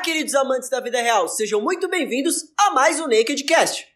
queridos amantes da vida real, sejam muito bem-vindos a mais um Naked Cast.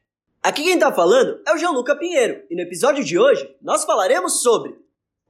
Aqui quem tá falando é o Gianluca Pinheiro, e no episódio de hoje nós falaremos sobre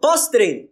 pós-treino.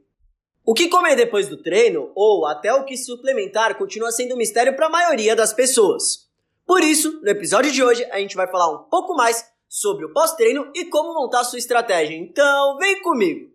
O que comer depois do treino, ou até o que suplementar, continua sendo um mistério para a maioria das pessoas. Por isso, no episódio de hoje, a gente vai falar um pouco mais sobre o pós-treino e como montar sua estratégia. Então, vem comigo!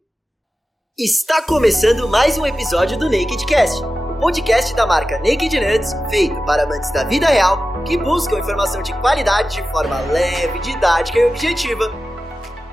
Está começando mais um episódio do Naked Cast podcast da marca Naked Nuts, feito para amantes da vida real que buscam informação de qualidade de forma leve, didática e objetiva.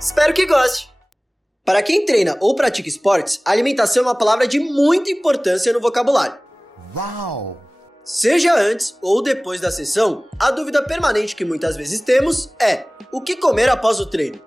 Espero que goste! Para quem treina ou pratica esportes, alimentação é uma palavra de muita importância no vocabulário. Uau! Seja antes ou depois da sessão, a dúvida permanente que muitas vezes temos é: o que comer após o treino?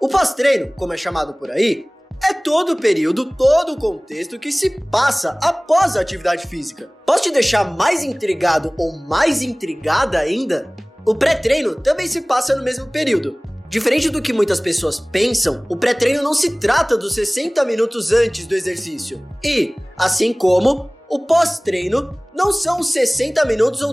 O pós-treino, como é chamado por aí, é todo o período, todo o contexto que se passa após a atividade física. Posso te deixar mais intrigado ou mais intrigada ainda? O pré-treino também se passa no mesmo período. Diferente do que muitas pessoas pensam, o pré-treino não se trata dos 60 minutos antes do exercício. E, assim como o pós-treino, não são os 60 minutos ou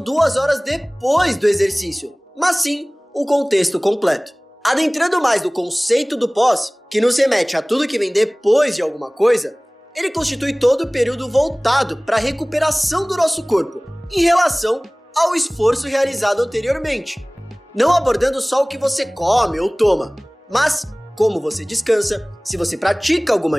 2 horas depois do exercício, mas sim o contexto completo. Adentrando mais no conceito do pós, que nos remete a tudo que vem depois de alguma coisa, ele constitui todo o período voltado para a recuperação do nosso corpo em relação ao esforço realizado anteriormente. Não abordando só o que você come ou toma, mas como você descansa, se você pratica alguma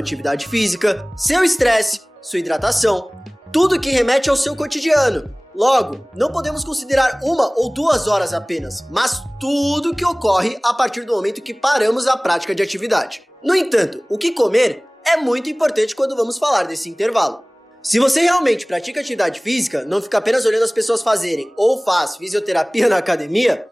atividade física, seu estresse, sua hidratação, tudo que remete ao seu cotidiano, Logo, não podemos considerar uma ou duas horas apenas, mas tudo que ocorre a partir do momento que paramos a prática de atividade. No entanto, o que comer é muito importante quando vamos falar desse intervalo. Se você realmente pratica atividade física, não fica apenas olhando as pessoas fazerem ou faz fisioterapia na academia,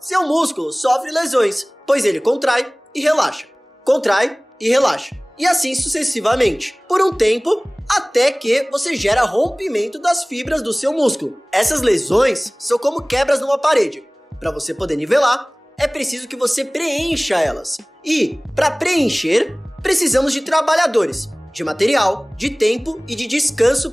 seu músculo sofre lesões, pois ele contrai e relaxa, contrai e relaxa, e assim sucessivamente, por um tempo até que você gera rompimento das fibras do seu músculo. Essas lesões são como quebras numa parede. Para você poder nivelar, é preciso que você preencha elas. E, para preencher, precisamos de trabalhadores, de material, de tempo e de descanso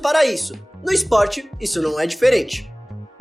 para isso. No esporte, isso não é diferente.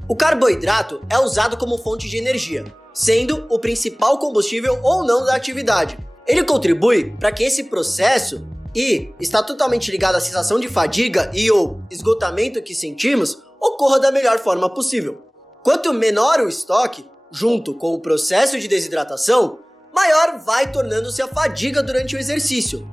O carboidrato é usado como fonte de energia, sendo o principal combustível ou não da atividade. Ele contribui para que esse processo e está totalmente ligado à sensação de fadiga e ou esgotamento que sentimos ocorra da melhor forma possível. Quanto menor o estoque, junto com o processo de desidratação, maior vai tornando-se a fadiga durante o exercício.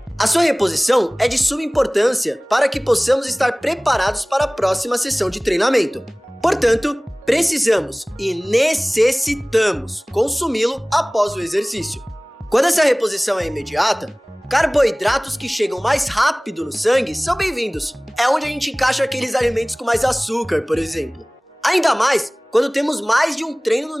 A sua reposição é de suma importância para que possamos estar preparados para a próxima sessão de treinamento. Portanto, precisamos e necessitamos consumi-lo após o exercício. Quando essa reposição é imediata, Carboidratos que chegam mais rápido no sangue são bem-vindos. É onde a gente encaixa aqueles alimentos com mais açúcar, por exemplo. Ainda mais quando temos mais de um treino no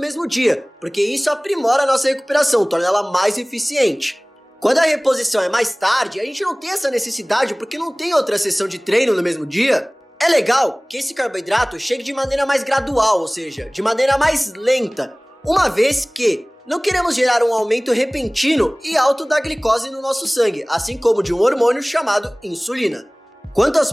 mesmo dia, porque isso aprimora a nossa recuperação, torna ela mais eficiente. Quando a reposição é mais tarde, a gente não tem essa necessidade porque não tem outra sessão de treino no mesmo dia. É legal que esse carboidrato chegue de maneira mais gradual, ou seja, de maneira mais lenta, uma vez que não queremos gerar um aumento repentino e alto da glicose no nosso sangue, assim como de um hormônio chamado insulina. Quanto às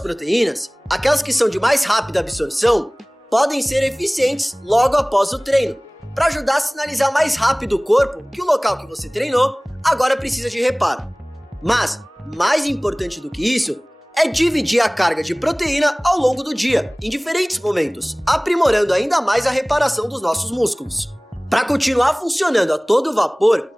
proteínas, aquelas que são de mais rápida absorção podem ser eficientes logo após o treino, para ajudar a sinalizar mais rápido o corpo que o local que você treinou agora precisa de reparo. Mas, mais importante do que isso, é dividir a carga de proteína ao longo do dia, em diferentes momentos, aprimorando ainda mais a reparação dos nossos músculos. Para continuar funcionando a todo vapor,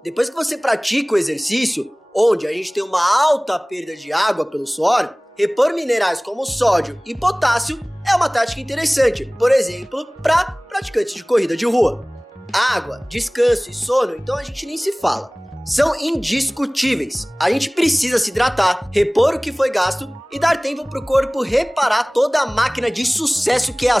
depois que você pratica o exercício, onde a gente tem uma alta perda de água pelo suor, repor minerais como sódio e potássio é uma tática interessante, por exemplo, para praticantes de corrida de rua. Água, descanso e sono, então a gente nem se fala. São indiscutíveis. A gente precisa se hidratar, repor o que foi gasto e dar tempo para o corpo reparar toda a máquina de sucesso que é a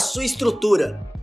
sua estrutura.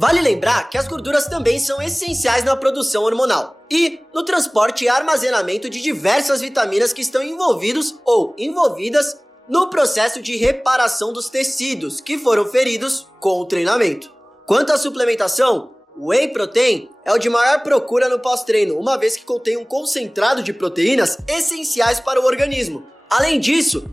Vale lembrar que as gorduras também são essenciais na produção hormonal e no transporte e armazenamento de diversas vitaminas que estão envolvidos ou envolvidas no processo de reparação dos tecidos que foram feridos com o treinamento. Quanto à suplementação, o whey protein é o de maior procura no pós-treino, uma vez que contém um concentrado de proteínas essenciais para o organismo, Além disso,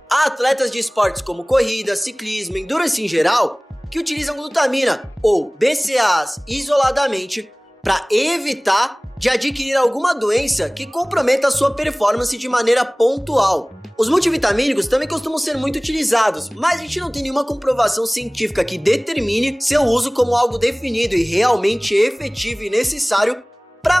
há atletas de esportes como corrida, ciclismo, endurance em geral, que utilizam glutamina ou BCAAs isoladamente para evitar de adquirir alguma doença que comprometa a sua performance de maneira pontual. Os multivitamínicos também costumam ser muito utilizados, mas a gente não tem nenhuma comprovação científica que determine seu uso como algo definido e realmente efetivo e necessário para a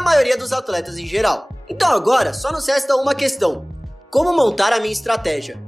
maioria dos atletas em geral. Então agora só nos resta uma questão: como montar a minha estratégia?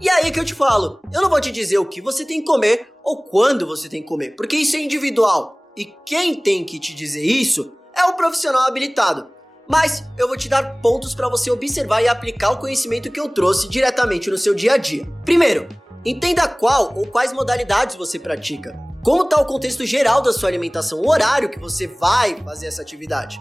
E aí que eu te falo, eu não vou te dizer o que você tem que comer ou quando você tem que comer, porque isso é individual. E quem tem que te dizer isso é o profissional habilitado. Mas eu vou te dar pontos para você observar e aplicar o conhecimento que eu trouxe diretamente no seu dia a dia. Primeiro, entenda qual ou quais modalidades você pratica. Como está o contexto geral da sua alimentação, o horário que você vai fazer essa atividade,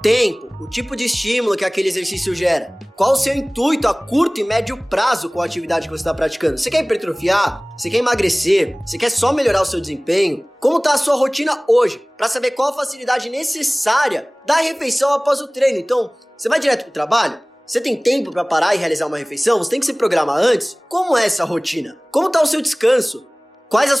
tempo, o tipo de estímulo que aquele exercício gera, qual o seu intuito a curto e médio prazo com a atividade que você está praticando. Você quer hipertrofiar? Você quer emagrecer? Você quer só melhorar o seu desempenho? Como está a sua rotina hoje? Para saber qual a facilidade necessária da refeição após o treino. Então, você vai direto para o trabalho? Você tem tempo para parar e realizar uma refeição? Você tem que se programar antes? Como é essa rotina? Como está o seu descanso? Quais as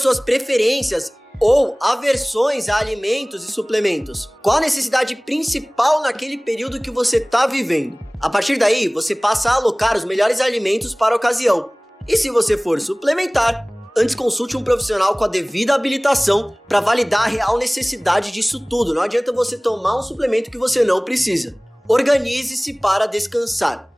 suas preferências ou aversões a alimentos e suplementos. Qual a necessidade principal naquele período que você está vivendo? A partir daí, você passa a alocar os melhores alimentos para a ocasião. E se você for suplementar, antes consulte um profissional com a devida habilitação para validar a real necessidade disso tudo. Não adianta você tomar um suplemento que você não precisa. Organize-se para descansar,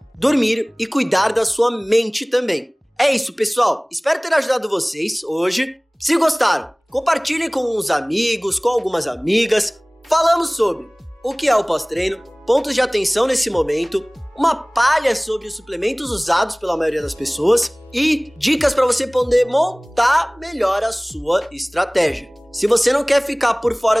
dormir e cuidar da sua mente também. É isso, pessoal. Espero ter ajudado vocês hoje. Se gostaram, compartilhem com uns amigos, com algumas amigas. Falamos sobre o que é o pós-treino, pontos de atenção nesse momento, uma palha sobre os suplementos usados pela maioria das pessoas e dicas para você poder montar melhor a sua estratégia. Se você não quer ficar por fora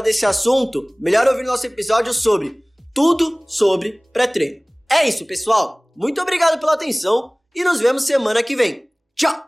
desse assunto, melhor ouvir nosso episódio sobre tudo sobre pré-treino. É isso, pessoal. Muito obrigado pela atenção e nos vemos semana que vem. Tchau!